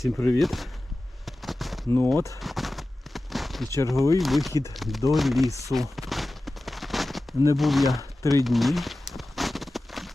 Всім привіт! Ну от, і черговий вихід до лісу. Не був я три дні.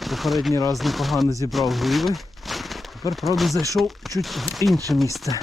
Попередній раз непогано зібрав гриби. Тепер, правда, зайшов чуть в інше місце.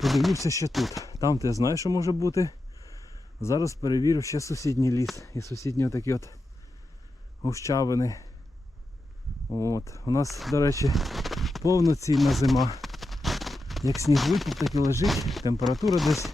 Подивився ще тут. Там ти знаєш, що може бути. Зараз перевірю ще сусідній ліс і сусідні отакі от гущавини. От. У нас, до речі, повноцінна зима. Як сніг випав, так і лежить. Температура десь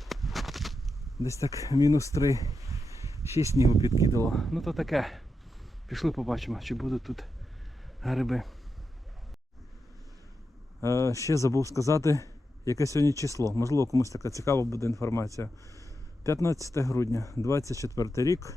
десь так мінус 3. Ще снігу підкидало. Ну то таке. Пішли побачимо, чи будуть тут гриби. Е, ще забув сказати, яке сьогодні число. Можливо, комусь така цікава буде інформація. 15 грудня, 24 рік.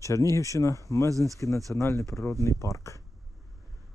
Чернігівщина, Мезенський національний природний парк.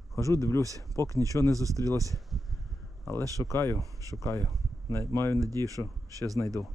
Хожу, дивлюсь, поки нічого не зустрілось. Але шукаю, шукаю. Маю надію, що ще знайду.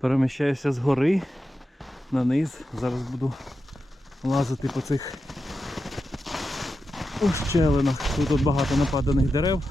Переміщаюся з гори на низ. Зараз буду лазити по цих ущелинах. Тут от багато нападаних дерев.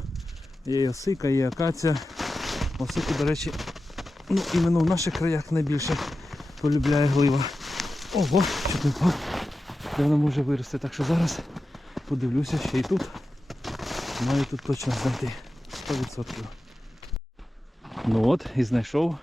Є і осика, є акація. Осику, до речі, ну іменно в наших краях найбільше полюбляє глива. Ого, що ти впав? Може вирости. Так що зараз подивлюся ще й тут. Маю тут точно знайти. 100%. Ну от, і знайшов.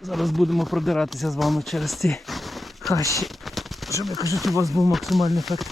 Зараз будемо продиратися з вами через ці хащі. Щоб я кажуть, у вас був максимальний ефект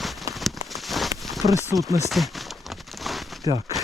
присутності. Так.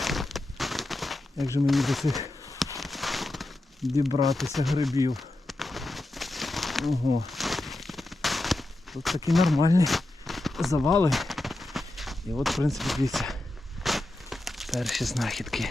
Як же мені до цих дібратися грибів? Ого. Тут такі нормальні завали. І от, в принципі, дивіться, перші знахідки.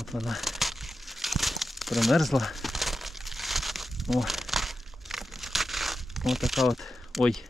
От вона примерзла. О. Ось така от. Ой,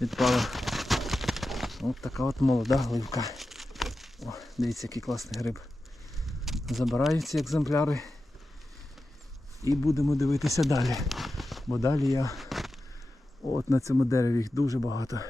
відпала. Ось така от молода гливка. О, дивіться, який класний гриб. Забираю ці екземпляри і будемо дивитися далі. Бо далі я от на цьому дереві їх дуже багато.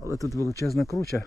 Але тут величезна круча.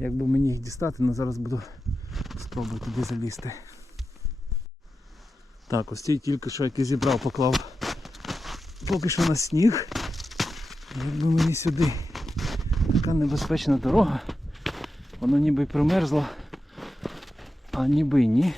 Якби мені їх дістати, але зараз буду спробувати туди залізти. Так, ось ці тільки що який зібрав, поклав поки що на сніг. Якби мені сюди така небезпечна дорога. Воно ніби й примерзло, а ніби й ні.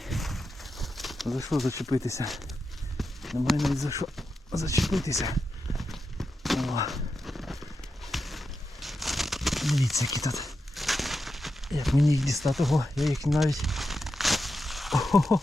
За що зачепитися? Немає навіть за що зачепитися. О. Дивіться, які тут. Як мені їх дістати, Ого, я їх навіть Ого.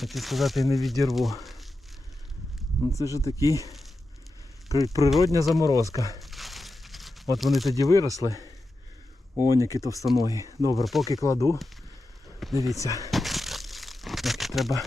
хотів сказати не відірву. Ну це ж такий природня заморозка. От вони тоді виросли. О, які товстоногі. Добре, поки кладу. Дивіться, як треба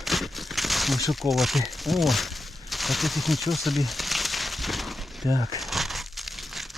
вишуковувати. О, тут їх нічого собі. Так.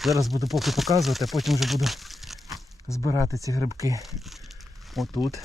Зараз буду поки показувати, а потім вже буду збирати ці грибки. Отут.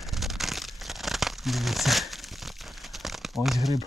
Дивіться. Ось гриб.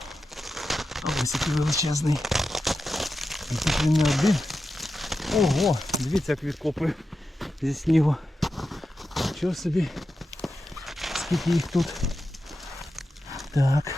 Ось який величезний. І тут він не один. Ого! Дивіться, як відкопує зі снігу. Чого собі? Скільки їх тут? Так.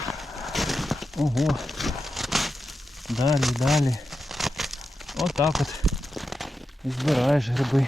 Ого. Далі, далі. Отак от. І збираєш гриби.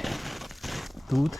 Тут.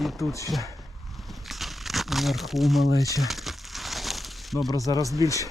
І тут ще. Вверху малече. Добре, зараз більш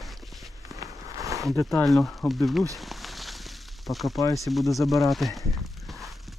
детально обдивлюсь. Покопаюся і буду забирати.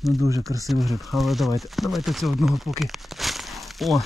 Ну дуже красивий гриб. Але давайте, давайте цього одного поки. О!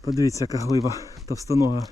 Подивіться, яка глива товстонога.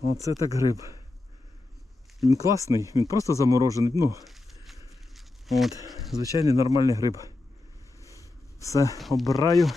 Оце так гриб. Він класний, він просто заморожений. Ну, от, звичайний нормальний гриб. Все, обираю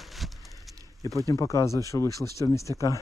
і потім показую, що вийшло з цього містяка.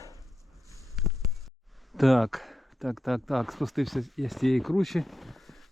Так, так, так, так. Спустився я з цієї кручі,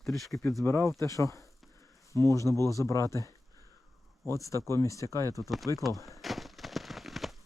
трішки підзбирав те, що можна було забрати. От з такого містяка я тут от виклав.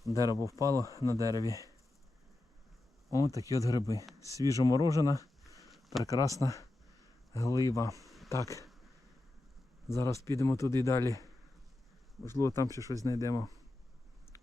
Дерево впало на дереві. Ось такі от гриби. Свіжо морожена, прекрасна глива. Так. Зараз підемо туди далі Можливо, там ще щось знайдемо.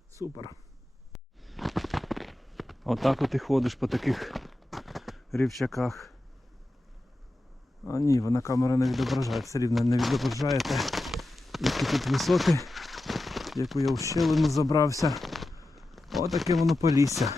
Супер. Отак от і ходиш по таких рівчаках. А ні, вона камера не відображає, все рівно не відображає те, які тут висоти, яку я в щелину забрався. Отаке воно полісся.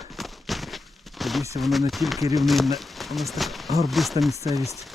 Полісся воно не тільки рівнинне, у нас така горбиста місцевість.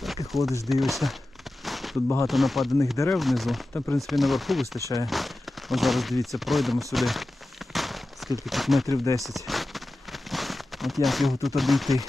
Так і ходиш, дивишся. Тут багато нападаних дерев внизу. Там, в принципі, наверху вистачає. От зараз дивіться, пройдемо сюди. Скільки тут метрів 10. От як його тут обійти.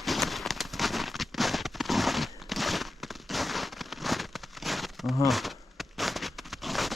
Ага.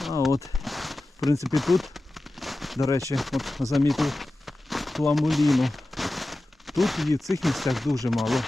А от, в принципі, тут, до речі, от замітив пламуліну. Тут її в цих місцях дуже мало.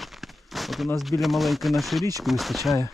От у нас біля маленької нашої річки вистачає.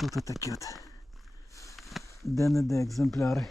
Тут отакі от де-не-де екземпляри.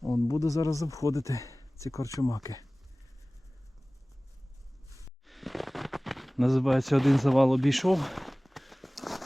От, буду зараз обходити ці корчомаки. Називається один завал обійшов,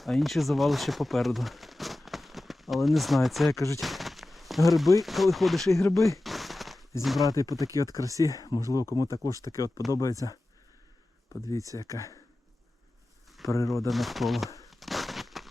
а інші завали ще попереду. Але не знаю, це як кажуть гриби, коли ходиш і гриби. Зібрати по такій от красі. Можливо кому також таке от подобається. Подивіться, яка природа навколо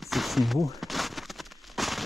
цих снігу.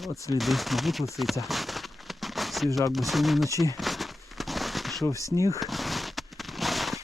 От сліди, мабуть, лисиця. Свіжак, бо сьогодні вночі пішов сніг.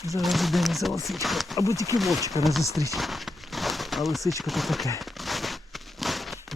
Зараз йдемо за лисичкою. Або тільки вовчика не зустріч. А лисичка то таке.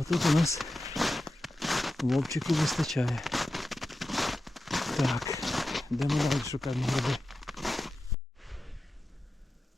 Отут у нас вовчику вистачає. Так, йдемо далі шукаємо гриби.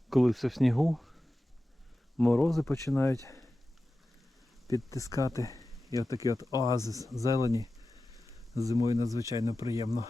Коли все в снігу, морози починають підтискати. І отакий от оазис зелені зимою надзвичайно приємно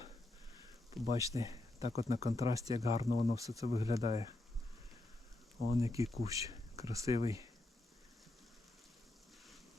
побачити так от на контрасті, як гарно воно все це виглядає. Вон який кущ красивий.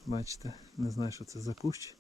Бачите, не знаю, що це за кущ,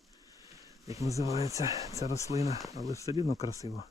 як називається ця рослина, але все рівно красиво.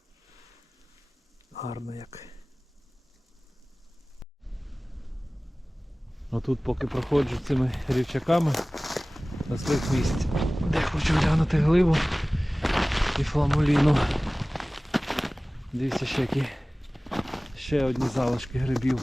Гарно як. Отут поки проходжу цими рівчаками на своїх місць, де хочу глянути гливу і фламуліну. Дивіться ще які ще одні залишки грибів.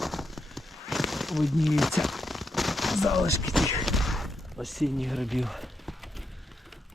Видніються залишки тих осінніх грибів.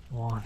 Вон.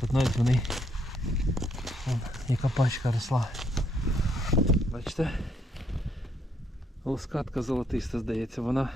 Тут навіть вони вон, яка пачка росла. Бачите? Лоскатка золотиста, здається, вона.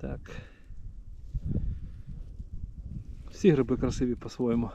Так. Всі гриби красиві по-своєму.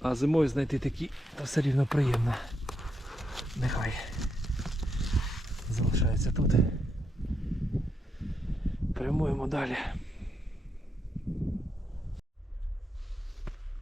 А зимою знайти такі, то все рівно приємно. Нехай залишається тут. Прямуємо далі.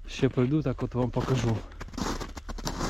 Ще пройду, так от вам покажу.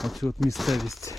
Оцю от місцевість.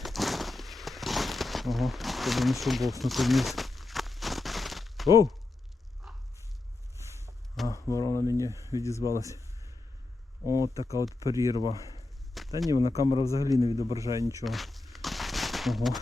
Ого, подумаю, що бокснути вниз. Оу! А, ворона мені відізвалась. От така от прірва. Та ні, вона камера взагалі не відображає нічого. Ого.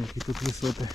Які тут висоти.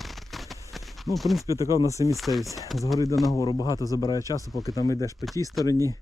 Ну, в принципі, така в нас і місцевість. Згори до нагору багато забирає часу, поки там йдеш по тій стороні,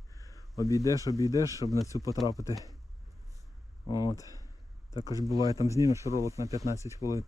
обійдеш, обійдеш, щоб на цю потрапити. От. Також буває там знімеш ролик на 15 хвилин.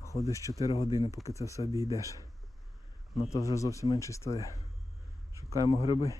Ходиш 4 години, поки це все обійдеш. Ну то вже зовсім інша історія. Шукаємо гриби.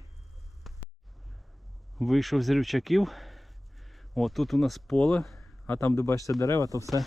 Вийшов з рівчаків. О, тут у нас поле, а там де бачите дерева, то все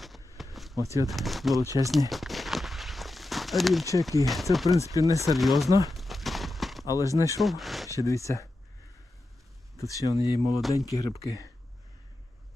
оці от величезні рівчаки. Це в принципі не серйозно. Але ж знайшов. Ще дивіться. Тут ще вони є молоденькі грибки.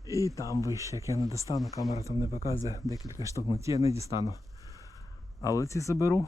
І там вище, як я не достану, камера там не показує декілька штук, ну ті я не дістану. Але ці заберу.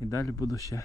І далі буду ще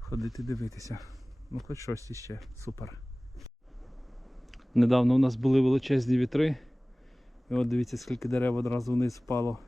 ходити дивитися. Ну хоч щось іще. Супер. Недавно у нас були величезні вітри. І от дивіться скільки дерев одразу вниз впало.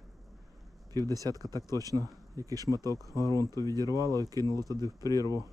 Півдесятка так точно. Який шматок ґрунту відірвало і кинуло туди в прірву.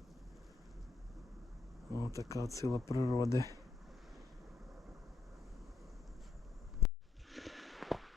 Ось така от сила природи.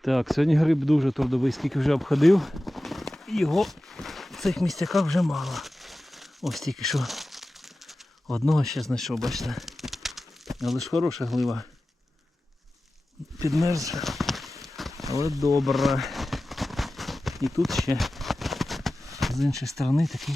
Так, сьогодні гриб дуже трудовий, скільки вже обходив. Його в цих місцяках вже мало. Ось тільки що одного ще знайшов, бачите. Але ж хороша глива. Підмерзла. Але добра. І тут ще з іншої сторони такий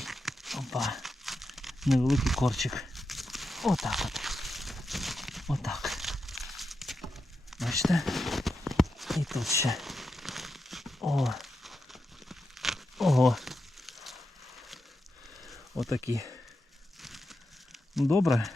опа, невеликий корчик. Отак от. Отак. Бачите? І тут ще. О. Ого. Отакі. Ну добре.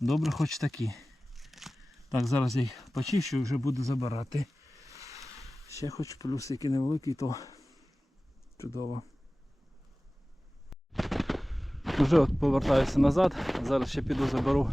Добре хоч такі. Так, зараз я їх почищу і вже буду забирати. Ще хоч плюс який невеликий, то чудово. Вже от повертаюся назад. Зараз ще піду заберу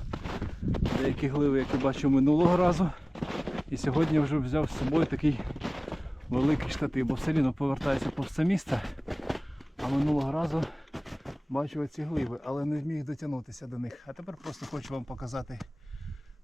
деякі гливи, які бачив минулого разу. І сьогодні я вже взяв з собою такий великий штатив, бо все рівно повертаюся по все місце. А минулого разу бачив ці гливи, але не зміг дотягнутися до них. А тепер просто хочу вам показати,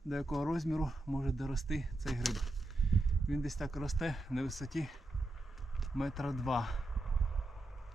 до якого розміру може дорости цей гриб. Він десь так росте на висоті метра два.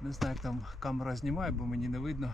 Не знаю, як там камера знімає, бо мені не видно.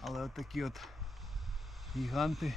Але от такі от гіганти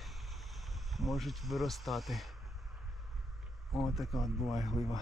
можуть виростати. Ось така от буває глива.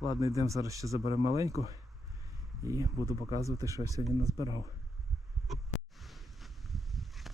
Ладно, йдемо зараз ще заберемо маленьку і буду показувати, що я сьогодні назбирав.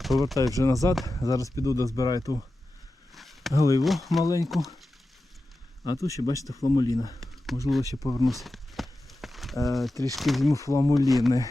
Повертаю вже назад, зараз піду дозбираю ту гливу маленьку. А тут ще бачите фламуліна. Можливо ще повернусь. Е, трішки візьму фламуліни.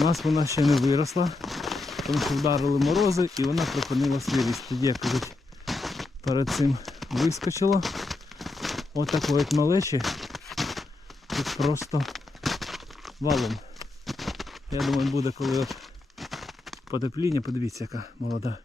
У нас вона ще не виросла, тому що вдарили морози і вона припинила свій. Тоді, як кажуть, перед цим вискочила. Отакої от малечі. Тут просто валом. Я думаю, буде коли от потепління, подивіться, яка молода.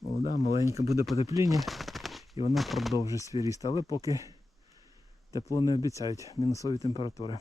Молода, маленька буде потепління і вона продовжить свій ріст. Але поки тепло не обіцяють, мінусові температури.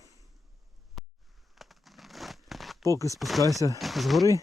Поки спускаюся з гори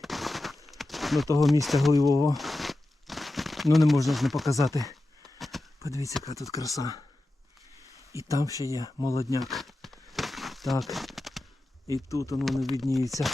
до того місця гливого. Ну не можна ж не показати. Подивіться, яка тут краса. І там ще є молодняк. Так. І тут воно не відніється.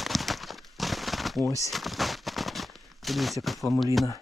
Ось. Подивіться, яка фламуліна.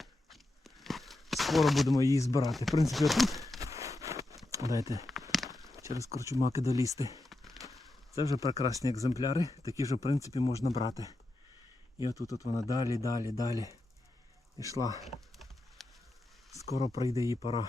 Скоро будемо її збирати. В принципі, отут. Дайте через корчумаки долізти. Це вже прекрасні екземпляри, такі вже в принципі можна брати. І отут от вона далі, далі, далі пішла. Скоро прийде її пора.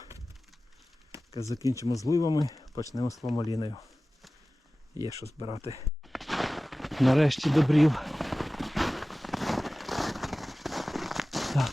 Так, Закінчимо з ливами, почнемо з фламаліною. Є що збирати. Нарешті добрів. Так,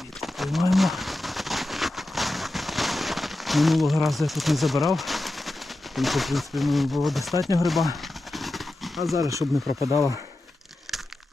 квітку поймаємо. Минулого разу я тут не забирав. Тому що, в принципі, було достатньо гриба. А зараз, щоб не пропадало,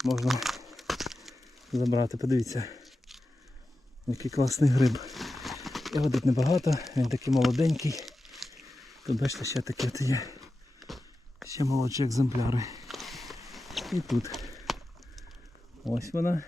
можна забрати. Подивіться, який класний гриб. Його тут небагато, він такий молоденький. Тут бачите, ще такі от є. Ще молодші екземпляри. І тут. Ось вона.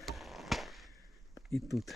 І тут.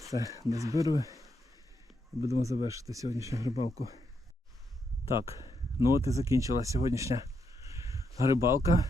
Все, дозбирую. Будемо завершити сьогоднішню грибалку. Так, ну от і закінчилася сьогоднішня грибалка.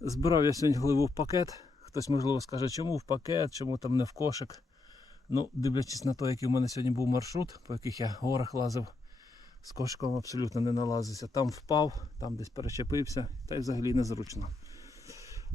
Збирав я сьогодні гливу в пакет. Хтось можливо скаже, чому в пакет, чому там не в кошик. Ну, дивлячись на те, який в мене сьогодні був маршрут, по яких я горах лазив, з кошиком абсолютно не налазився. Там впав, там десь перечепився, та й взагалі незручно.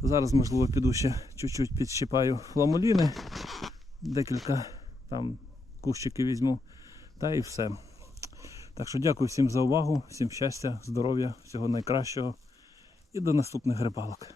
Зараз, можливо, піду ще чуть-чуть підщипаю фламуліни, декілька там кущиків візьму, та і все. Так що дякую всім за увагу, всім щастя, здоров'я, всього найкращого і до наступних грибалок.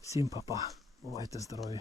Всім па-па, бувайте здорові!